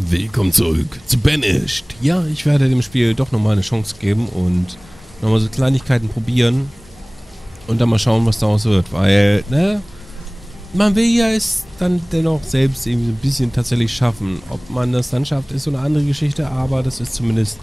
Willkommen zurück zu Banished. Ja, ich werde dem Spiel doch nochmal eine Chance geben und nochmal so Kleinigkeiten probieren und dann mal schauen, was daraus wird, weil, ne, man will ja es dann dennoch selbst irgendwie so ein bisschen tatsächlich schaffen. Ob man das dann schafft, ist so eine andere Geschichte, aber das ist zumindest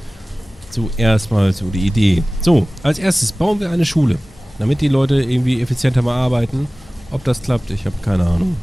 so erstmal so die Idee. So, als erstes bauen wir eine Schule, damit die Leute irgendwie effizienter mal arbeiten. Ob das klappt, ich habe keine Ahnung.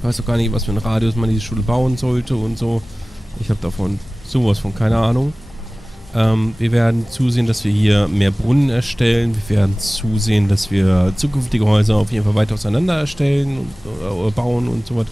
Ich weiß auch gar nicht, was für einen Radius man diese Schule bauen sollte und so. Ich habe davon sowas von keine Ahnung. Ähm, wir werden zusehen, dass wir hier mehr Brunnen erstellen. Wir werden zusehen, dass wir zukünftige Häuser auf jeden Fall weiter auseinander erstellen und, oder bauen und so was.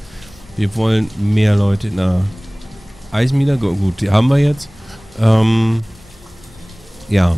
Wir wollen mehr Leute in der Eisenmine. Gut, die haben wir jetzt. Ähm, ja.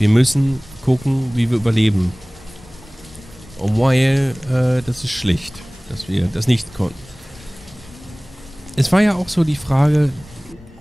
Wir müssen gucken, wie wir überleben. Weil äh, das ist schlicht dass wir das nicht konnten. Es war ja auch so die Frage,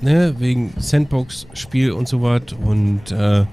ne, wegen Sandbox-Spiel und so was und äh,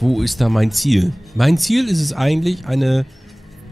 wo ist da mein Ziel? Mein Ziel ist es eigentlich, eine,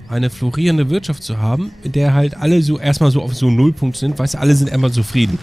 eine florierende Wirtschaft zu haben, in der halt alle so erstmal so auf so Nullpunkt sind, du, alle sind immer zufrieden.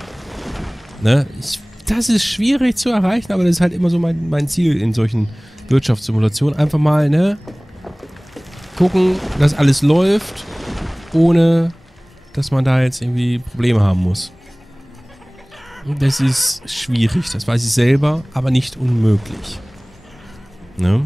Ne? Ich, das ist schwierig zu erreichen, aber das ist halt immer so mein, mein Ziel in solchen Wirtschaftssimulationen. Einfach mal, ne, gucken, dass alles läuft, ohne dass man da jetzt irgendwie Probleme haben muss. Das ist schwierig, das weiß ich selber, aber nicht unmöglich. Ne?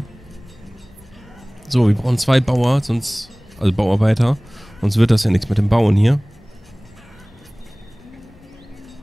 So, wir brauchen zwei Bauer, sonst, also Bauarbeiter, sonst wird das ja nichts mit dem Bauen hier.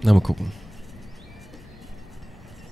Na, mal gucken.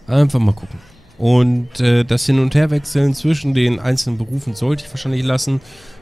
Einfach mal gucken. Und äh, das Hin- und Herwechseln zwischen den einzelnen Berufen sollte ich wahrscheinlich lassen,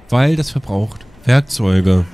weil das verbraucht Werkzeuge.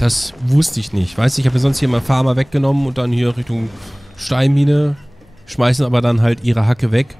Das wusste ich nicht. Weißt du, ich habe ja sonst hier mal Farmer weggenommen und dann hier Richtung Steinmine. Schmeißen aber dann halt ihre Hacke weg.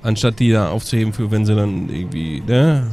Anstatt die da aufzuheben für, wenn sie dann irgendwie, ne?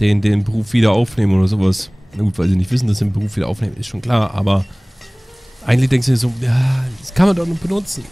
Den, den Beruf wieder aufnehmen oder sowas. Na gut, weil sie nicht wissen, dass sie den Beruf wieder aufnehmen, ist schon klar, aber eigentlich denkst du dir so, ja, das kann man doch nur benutzen.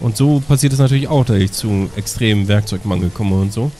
Und so passiert es natürlich auch, dass ich zu extremen Werkzeugmangel komme und so.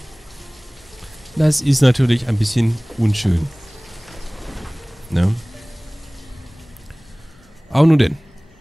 Das ist natürlich ein bisschen unschön. Ne? Aber nun denn.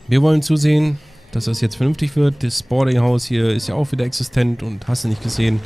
Wir wollen zusehen, dass das jetzt vernünftig wird. Das Boardinghaus hier ist ja auch wieder existent und hast du nicht gesehen.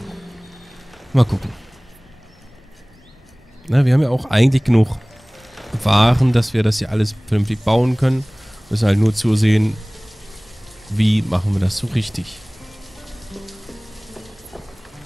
Mal gucken. Na, wir haben ja auch eigentlich genug Waren, dass wir das hier alles vernünftig bauen können. Müssen halt nur zusehen, wie machen wir das so richtig.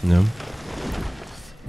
Ne?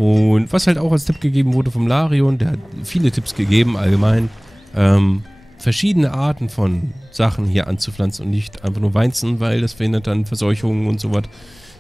Und was halt auch als Tipp gegeben wurde vom Larion, der hat viele Tipps gegeben allgemein, ähm, verschiedene Arten von Sachen hier anzupflanzen und nicht einfach nur Weinzen, weil das verhindert dann Verseuchungen und sowas.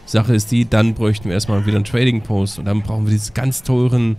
Sache ist die, dann bräuchten wir erstmal wieder einen Trading Post und dann brauchen wir diese ganz teuren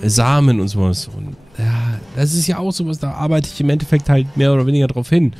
Samen und sowas. Und ja, das ist ja auch sowas, da arbeite ich im Endeffekt halt mehr oder weniger drauf hin.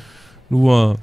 Nur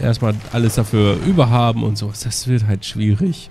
erstmal alles dafür überhaben und sowas. Das wird halt schwierig.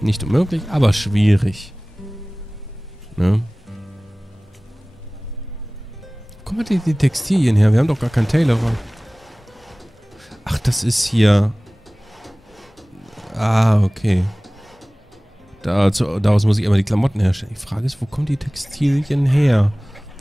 Nicht unmöglich, aber schwierig. Ne? Guck mal die, die Textilien her. Wir haben doch gar keinen Tailor. Ach, das ist hier... Ah, okay. Dazu, daraus muss ich immer die Klamotten herstellen. Die Frage ist, wo kommen die Textilien her?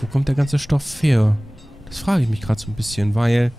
Wo kommt der ganze Stoff her? Das frage ich mich gerade so ein bisschen, weil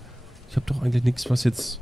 ich habe doch eigentlich nichts, was jetzt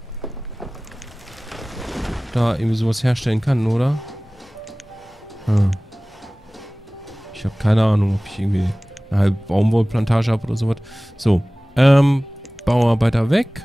da irgendwie sowas herstellen kann, oder? Hm. Ich habe keine Ahnung, ob ich irgendwie eine halbe Baumwollplantage habe oder sowas. So, ähm, Bauarbeiter weg.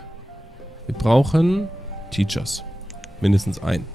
Wir brauchen Teachers. Mindestens ein.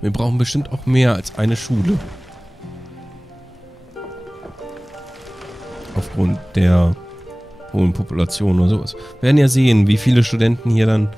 Wir brauchen bestimmt auch mehr als eine Schule. Aufgrund der hohen Population oder sowas. Wir werden ja sehen, wie viele Studenten hier dann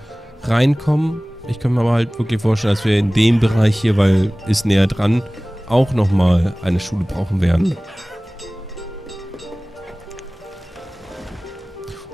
reinkommen ich kann mir aber halt wirklich vorstellen, dass wir in dem Bereich hier, weil ist näher dran, auch nochmal eine Schule brauchen werden.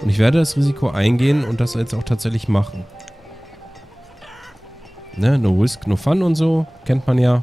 Und ich werde das Risiko eingehen und das jetzt auch tatsächlich machen. Ne, no risk, no fun und so, kennt man ja.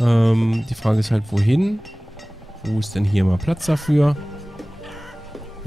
Ähm, die Frage ist halt, wohin? Wo ist denn hier mal Platz dafür?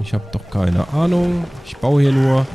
Ich habe doch keine Ahnung. Ich baue hier nur.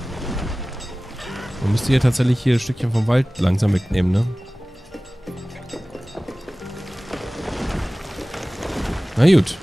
Man müsste hier tatsächlich hier ein Stückchen vom Wald langsam wegnehmen, ne? Na gut.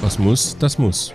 Was muss, das muss.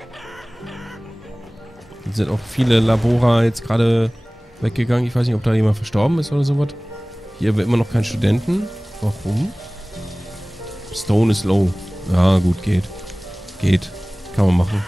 Hier sind auch viele Labora jetzt gerade weggegangen. Ich weiß nicht, ob da jemand verstorben ist oder sowas. Hier haben wir immer noch keinen Studenten. Warum? Stone ist low. Ja, gut, geht. Geht. Kann man machen.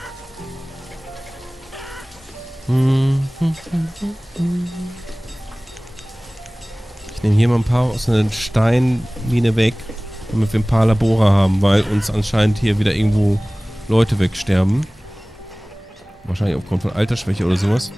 Ich nehme hier mal ein paar aus einer Steinmine weg, damit wir ein paar Labore haben, weil uns anscheinend hier wieder irgendwo Leute wegsterben. Wahrscheinlich aufgrund von Altersschwäche oder sowas.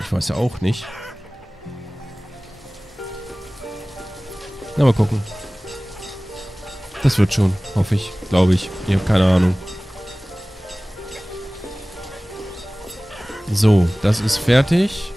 Ich weiß ja auch nicht. Na, mal gucken. Das wird schon, hoffe ich, glaube ich. Ich habe keine Ahnung. So, das ist fertig.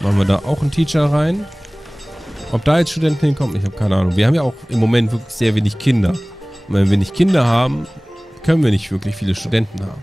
Machen wir da auch einen Teacher rein. Ob da jetzt Studenten hinkommen, ich habe keine Ahnung. Wir haben ja auch im Moment wirklich sehr wenig Kinder. Und wenn wir nicht Kinder haben, können wir nicht wirklich viele Studenten haben.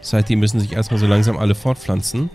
Das heißt, die müssen sich erstmal so langsam alle fortpflanzen.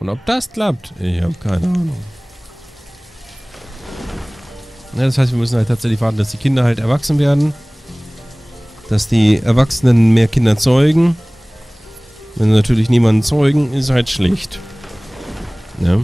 Und ob das klappt, ich habe keine Ahnung. Ja, das heißt, wir müssen halt tatsächlich warten, dass die Kinder halt erwachsen werden. Dass die Erwachsenen mehr Kinder zeugen. Wenn natürlich niemanden zeugen, ist halt schlecht. Ja.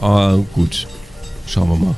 Ah, gut. Schauen wir mal.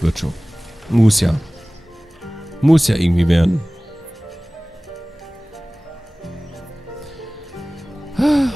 Wird schon. Muss ja. Muss ja irgendwie werden.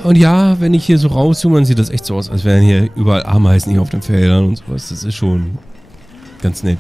Und ja, wenn ich hier so rauszoome, dann sieht das echt so aus, als wären hier überall Ameisen hier auf den Feldern und sowas. Das ist schon ganz nett.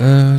Äh,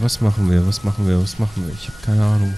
was machen wir? Was machen wir? Was machen wir? Ich habe keine Ahnung.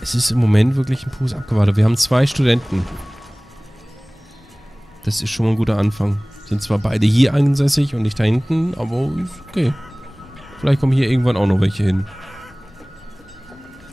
Es ist im Moment wirklich ein Pus abgewartet. Wir haben zwei Studenten. Das ist schon mal ein guter Anfang. Sind zwar beide hier ansässig und nicht da hinten, aber ist okay. Vielleicht kommen hier irgendwann auch noch welche hin.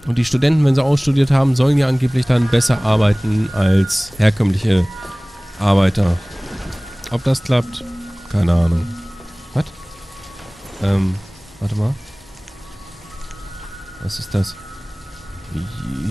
Und die Studenten, wenn sie ausstudiert haben, sollen ja angeblich dann besser arbeiten als herkömmliche Arbeiter. Ob das klappt? Keine Ahnung. Was? Ähm, warte mal. Was ist das?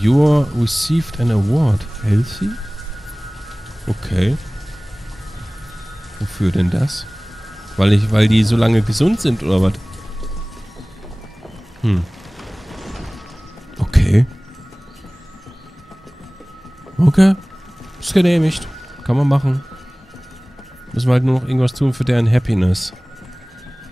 You received an award. Healthy? Okay. Wofür denn das? Weil ich, weil die so lange gesund sind oder was? Hm. Okay. Okay. Ist genehmigt. Kann man machen. Müssen wir halt nur noch irgendwas tun für deren Happiness.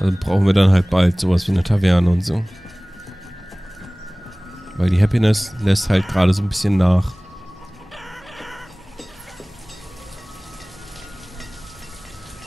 Also brauchen wir dann halt bald sowas wie eine Taverne und so. Weil die Happiness lässt halt gerade so ein bisschen nach.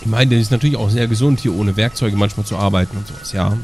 Ich meine, der ist natürlich auch sehr gesund, hier ohne Werkzeuge manchmal zu arbeiten und sowas. Ja.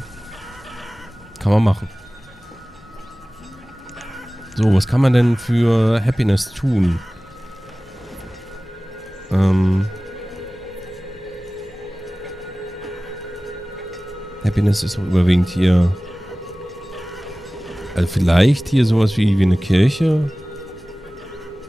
Kann man machen. So, was kann man denn für Happiness tun? Ähm... Happiness ist auch überwiegend hier. Also vielleicht hier sowas wie, wie eine Kirche.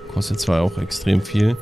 Kostet zwar auch extrem viel.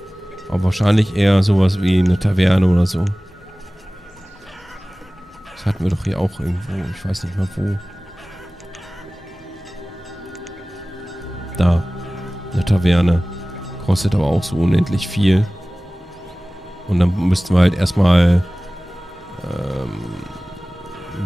Aber wahrscheinlich eher sowas wie eine Taverne oder so. Das hatten wir doch hier auch irgendwo. Ich weiß nicht mal wo. Da. Eine Taverne. Kostet aber auch so unendlich viel. Und dann müssten wir halt erstmal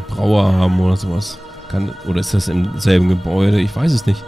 Brauer haben oder sowas. Kann, oder ist das im selben Gebäude? Ich weiß es nicht.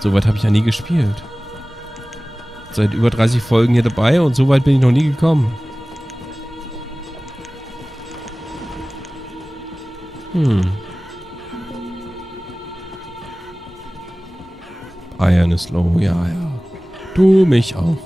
Soweit habe ich ja nie gespielt seit über 30 Folgen hier dabei und so weit bin ich noch nie gekommen. Hm. Iron ist low, ja, ja. Du mich auch.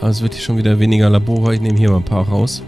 Aber es wird hier schon wieder weniger Labore. Ich nehme hier mal ein paar raus.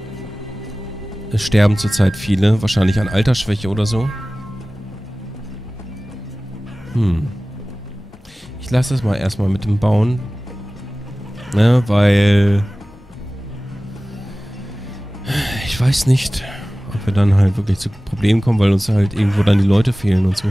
Es sterben zurzeit viele. Wahrscheinlich an Altersschwäche oder so. Hm lasse es mal erstmal mit dem Bauen. Ne, weil... Ich weiß nicht, ob wir dann halt wirklich zu Problemen kommen, weil uns halt irgendwo dann die Leute fehlen und so.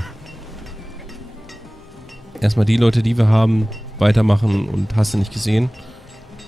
Erstmal die Leute, die wir haben, weitermachen und hast du nicht gesehen.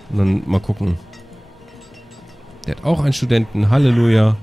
Und dann mal gucken. Der hat auch einen Studenten. Halleluja.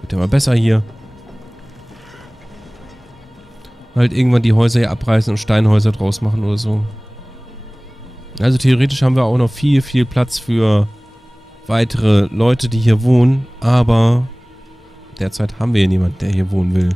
Wird ja mal besser hier. Halt irgendwann die Häuser hier abreißen und Steinhäuser draus machen oder so. Also theoretisch haben wir auch noch viel, viel Platz für weitere Leute, die hier wohnen. Aber derzeit haben wir hier niemanden, der hier wohnen will.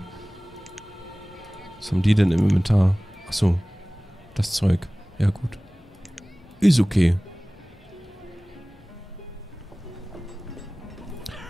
Was haben die denn im Inventar? Achso, das Zeug. Ja gut. Ist okay.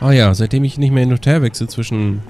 Ah ja, seitdem ich nicht mehr hin und her wechsle zwischen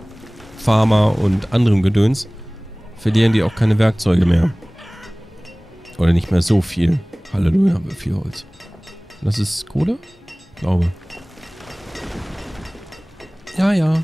Farmer und anderem Gedöns, verlieren die auch keine Werkzeuge mehr. Oder nicht mehr so viel. Halleluja, haben wir viel Holz. Das ist Kohle? Glaube. Ja, ja.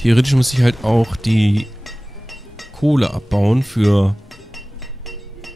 Theoretisch muss ich halt auch die Kohle abbauen für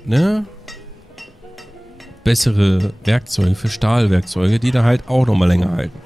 ne bessere Werkzeuge, für Stahlwerkzeuge, die da halt auch nochmal länger halten.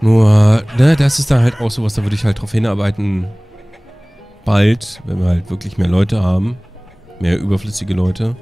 Nur, ne, das ist dann halt auch sowas, da würde ich halt drauf hinarbeiten, bald, wenn wir halt wirklich mehr Leute haben, mehr überflüssige Leute,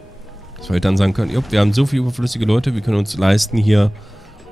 dass wir halt dann sagen können, wir haben so viele überflüssige Leute, wir können uns leisten, hier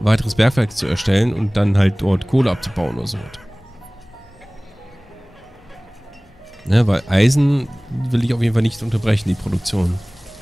weiteres Bergwerk zu erstellen und dann halt dort Kohle abzubauen oder so. Ne, weil Eisen will ich auf jeden Fall nicht unterbrechen, die Produktion.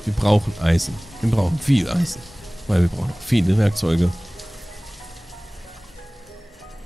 Wir brauchen Eisen. Wir brauchen viel Eisen. Weil wir brauchen auch viele Werkzeuge.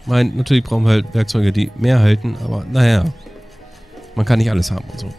Mein, natürlich brauchen wir halt Werkzeuge, die mehr halten, aber naja. Man kann nicht alles haben und so.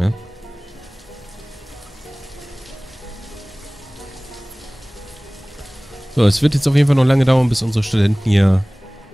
Ja? So, es wird jetzt auf jeden Fall noch lange dauern, bis unsere Studenten hier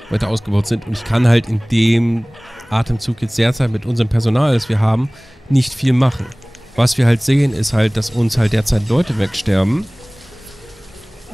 weiter ausgebaut sind. Und ich kann halt in dem Atemzug jetzt derzeit mit unserem Personal, das wir haben, nicht viel machen. Was wir halt sehen, ist halt, dass uns halt derzeit Leute wegsterben.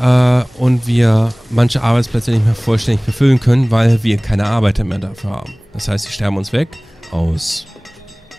Äh, und wir manche Arbeitsplätze nicht mehr vollständig befüllen können, weil wir keine Arbeiter mehr dafür haben. Das heißt, sie sterben uns weg aus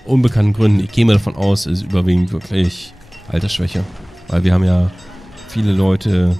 unbekannten Gründen. Ich gehe mal davon aus, es ist überwiegend wirklich Altersschwäche. Weil wir haben ja viele Leute,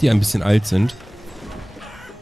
die ein bisschen alt sind.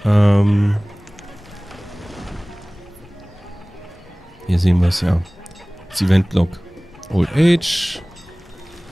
Ähm Hier sehen wir es ja. Das Event-Block. Old Age.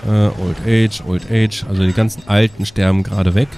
Äh, Old Age, Old Age. Also die ganzen Alten sterben gerade weg.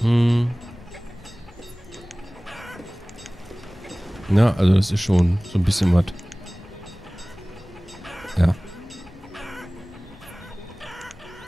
Hm. Ja, also das ist schon so ein bisschen was. Ja.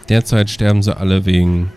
Derzeit sterben sie alle wegen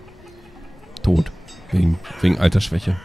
Tod. Wegen, wegen Altersschwäche.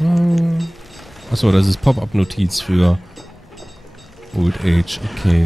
Äh. Achso, das ist Pop-Up-Notiz für Old Age. Okay.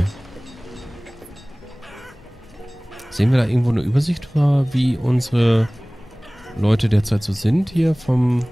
Sehen wir da irgendwo eine Übersicht, wie unsere Leute derzeit so sind hier vom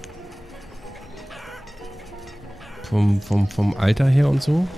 vom, vom, vom Alter her und so?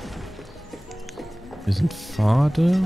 Wir sind Pfade.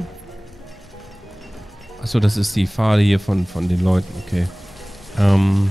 Achso, das ist die Pfade hier von, von den Leuten. Okay. Ähm...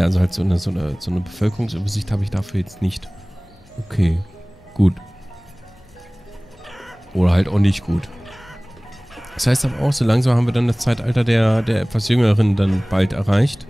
Ja, also halt so eine, so eine, so eine Bevölkerungsübersicht habe ich dafür jetzt nicht. Okay, gut. Oder halt auch nicht gut. Das heißt aber auch, so langsam haben wir dann das Zeitalter der, der etwas Jüngeren dann bald erreicht.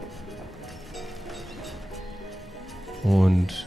Und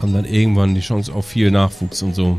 haben dann irgendwann die Chance auf viel Nachwuchs und so.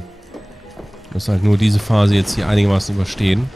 Muss halt nur diese Phase jetzt hier einigermaßen überstehen.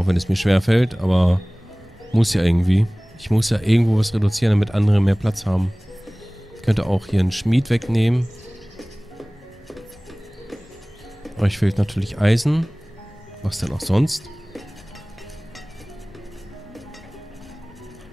Auch wenn es mir schwer fällt, aber muss ja irgendwie. Ich muss ja irgendwo was reduzieren, damit andere mehr Platz haben. Ich könnte auch hier einen Schmied wegnehmen. Euch fehlt natürlich Eisen. Was denn auch sonst?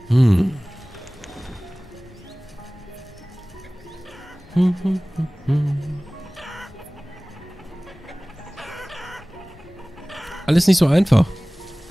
Hm. Hm, hm, hm, hm. Alles nicht so einfach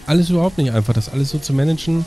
alles überhaupt nicht einfach, das alles so zu managen,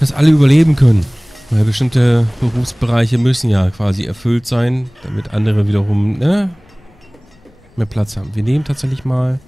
dass alle überleben können. Weil bestimmte Berufsbereiche müssen ja quasi erfüllt sein, damit andere wiederum ne, mehr Platz haben. Wir nehmen tatsächlich mal,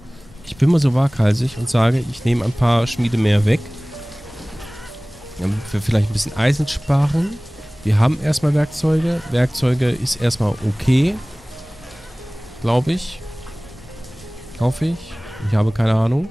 ich bin mal so waghalsig und sage, ich nehme ein paar Schmiede mehr weg. Damit wir vielleicht ein bisschen Eisen sparen. Wir haben erstmal Werkzeuge. Werkzeuge ist erstmal okay. Glaube ich. Hoffe ich. Ich habe keine Ahnung.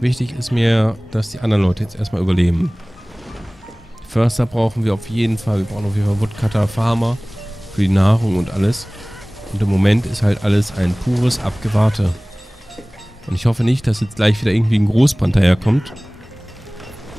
Wichtig ist mir, dass die anderen Leute jetzt erstmal überleben. Förster brauchen wir auf jeden Fall. Wir brauchen auf jeden Fall Woodcutter, Farmer für die Nahrung und alles. Und im Moment ist halt alles ein pures Abgewarte. Und ich hoffe nicht, dass jetzt gleich wieder irgendwie ein Großbrand daherkommt.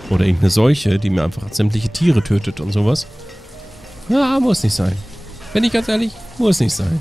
Oder irgendeine Seuche, die mir einfach sämtliche Tiere tötet und sowas. Ja, muss nicht sein. Bin ich ganz ehrlich, muss nicht sein.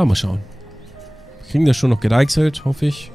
Aber mal schauen. Kriegen das schon noch gedeichselt, hoffe ich.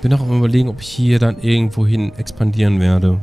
Bin auch am überlegen, ob ich hier dann irgendwo hin expandieren werde.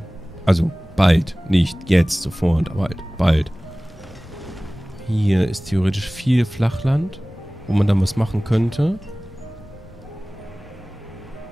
Also bald, nicht jetzt sofort, aber halt bald. Hier ist theoretisch viel Flachland, wo man dann was machen könnte.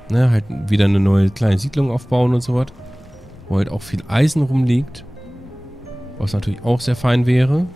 Ne, halt wieder eine neue kleine Siedlung aufbauen und so was. Wo halt auch viel Eisen rumliegt. Was natürlich auch sehr fein wäre.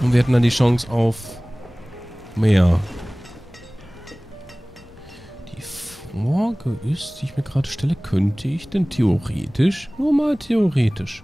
Und wir hätten dann die Chance auf mehr. Die Frage ist, die ich mir gerade stelle, könnte ich denn theoretisch, nur mal theoretisch,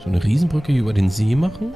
so eine Riesenbrücke hier über den See machen?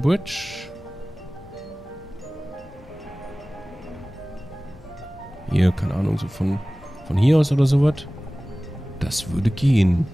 Wooden Bridge. Hier, keine Ahnung, so von, von hier aus oder sowas. Das würde gehen.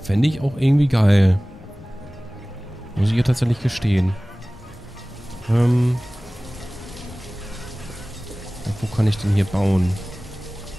Fände ich auch irgendwie geil. Muss ich ja tatsächlich gestehen. Ähm. Wo kann ich denn hier bauen?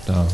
Da.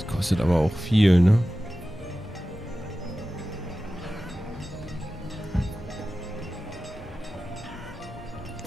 Das kostet aber auch viel, ne?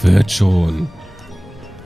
Wird schon.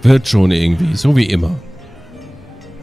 Wird schon irgendwie. So wie immer.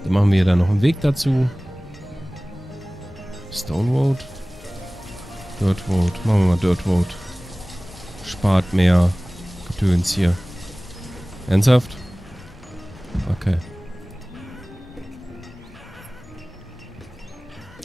Dann machen wir da noch einen Weg dazu. Stone Road. Dirt Road. Machen wir mal Dirt Road. Spart mehr Gedöns hier. Ernsthaft? Okay.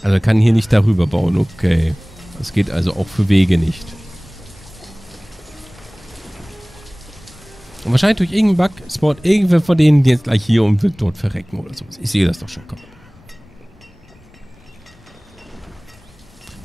Also kann hier nicht darüber bauen. Okay. Das geht also auch für Wege nicht. Und wahrscheinlich durch irgendeinen Bug spawnt irgendwer von denen jetzt gleich hier und wird dort verrecken oder sowas. Ich sehe das doch schon kommen.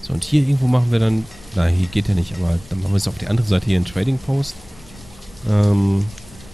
So, und hier irgendwo machen wir dann... Na, hier geht ja nicht, aber dann machen wir es auf die andere Seite hier in Trading Post. Ähm,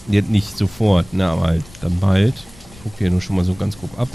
jetzt nicht sofort, ne, aber halt dann bald. Ich gucke hier nur schon mal so ganz grob ab,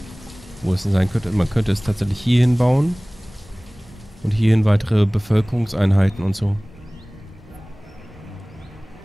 wo es denn sein könnte. Man könnte es tatsächlich hier hinbauen. Und hierhin weitere Bevölkerungseinheiten und so.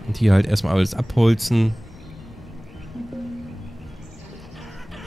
Und hier halt erstmal alles abholzen.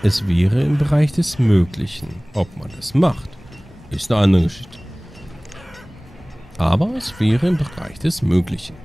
Es wäre im Bereich des Möglichen. Ob man das macht, ist eine andere Geschichte. Aber es wäre im Bereich des Möglichen.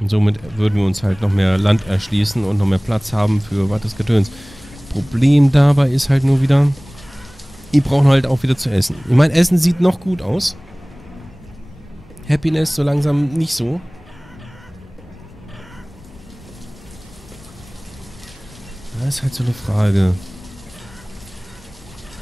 Und somit würden wir uns halt noch mehr Land erschließen und noch mehr Platz haben für weiteres Gedöns. Problem dabei ist halt nur wieder, die brauchen halt auch wieder zu essen. Ich meine, Essen sieht noch gut aus. Happiness so langsam nicht so. Das ist halt so eine Frage.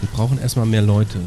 Wir brauchen erstmal mehr Leute.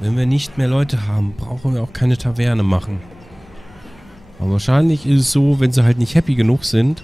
Wenn wir nicht mehr Leute haben, brauchen wir auch keine Taverne machen. Aber wahrscheinlich ist es so, wenn sie halt nicht happy genug sind,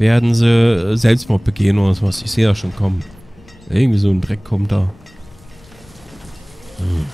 werden sie äh, Selbstmord begehen oder sowas. Ich sehe das schon kommen. Irgendwie so ein Dreck kommt da. Hm.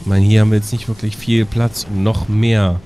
Ich meine, hier haben wir jetzt nicht wirklich viel Platz, um noch mehr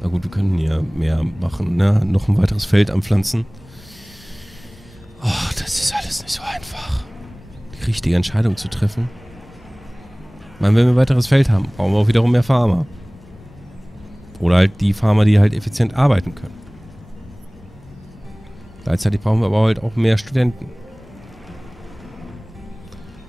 na gut, wir können hier mehr machen, ne? Noch ein weiteres Feld anpflanzen. Oh, das ist alles nicht so einfach. Die richtige Entscheidung zu treffen. Ich meine, wenn wir ein weiteres Feld haben, brauchen wir auch wiederum mehr Farmer. Oder halt die Farmer, die halt effizient arbeiten können. Gleichzeitig brauchen wir aber halt auch mehr Studenten.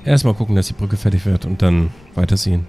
Erstmal gucken, dass die Brücke fertig wird und dann weitersehen.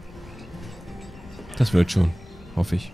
Das wird schon, hoffe ich.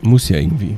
Muss ja irgendwie.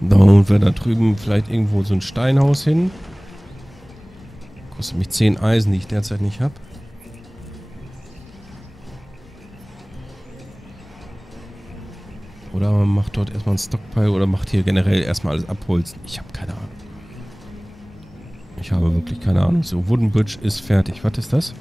Da und wir da drüben vielleicht irgendwo so ein Steinhaus hin. Kostet mich 10 Eisen, die ich derzeit nicht habe. Oder man macht dort erstmal einen Stockpile oder macht hier generell erstmal alles abholzen. Ich habe keine Ahnung. Ich habe wirklich keine Ahnung. So, Wooden Bridge ist fertig. Was ist das?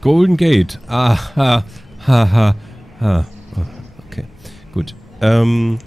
Golden Gate. Aha. Haha. Ha, ha. Okay. Gut. Ähm.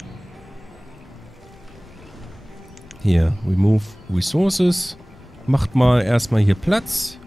Hier. Remove Resources. Macht mal erstmal hier Platz.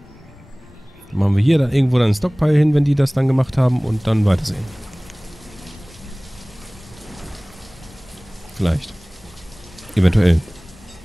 Machen wir hier dann irgendwo dann ein Stockpile hin, wenn die das dann gemacht haben und dann weitersehen. Vielleicht. Eventuell.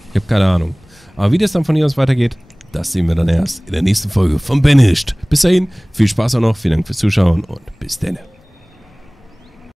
Ich habe keine Ahnung. Aber wie das dann von hier aus weitergeht, das sehen wir dann erst in der nächsten Folge von Banished. Bis dahin, viel Spaß auch noch, vielen Dank fürs Zuschauen und bis dann.